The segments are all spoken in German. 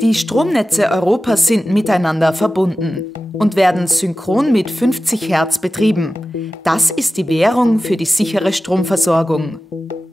Die Stromnetze Europas sind miteinander verbunden und werden synchron mit 50 Hertz betrieben. Das ist die Währung für die sichere Stromversorgung.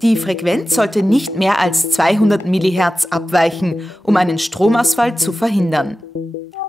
Die Frequenz sollte nicht mehr als 200 mHz abweichen, um einen Stromausfall zu verhindern.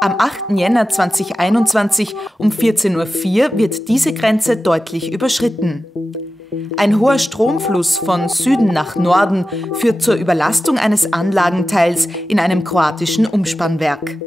Am 8. Jänner 2021 um 14.04 Uhr wird diese Grenze deutlich überschritten. Ein hoher Stromfluss von Süden nach Norden führt zur Überlastung eines Anlagenteils in einem kroatischen Umspannwerk.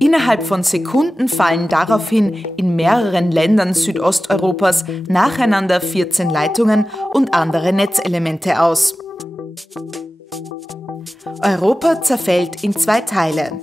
Innerhalb von Sekunden fallen daraufhin in mehreren Ländern Südosteuropas nacheinander 14 Leitungen und andere Netzelemente aus. Europa zerfällt in zwei Teile.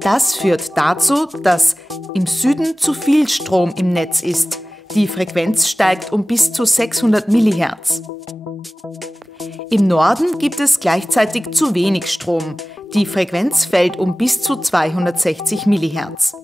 Das führt dazu, dass im Süden zu viel Strom im Netz ist. Die Frequenz steigt um bis zu 600 MHz. Im Norden gibt es gleichzeitig zu wenig Strom. Die Frequenz fällt um bis zu 260 MHz.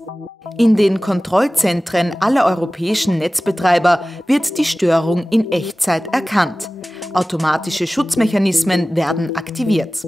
In den Kontrollzentren aller europäischen Netzbetreiber wird die Störung in Echtzeit erkannt. Automatische Schutzmechanismen werden aktiviert.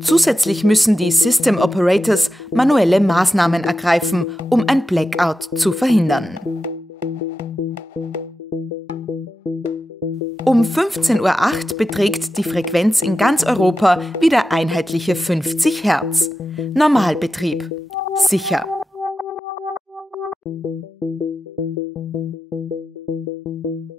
Zusätzlich müssen die System Operators manuelle Maßnahmen ergreifen, um ein Blackout zu verhindern. Um 15.08 Uhr beträgt die Frequenz in ganz Europa wieder einheitliche 50 Hertz. Normalbetrieb. Sicher.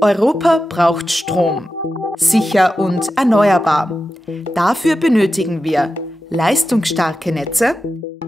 Europa braucht Strom. Sicher und erneuerbar. Dafür benötigen wir leistungsstarke Netze,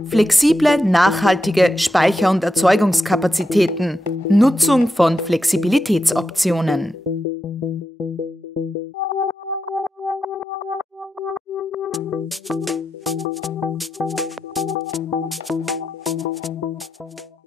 flexible, nachhaltige Speicher- und Erzeugungskapazitäten, Nutzung von Flexibilitätsoptionen. Thank you.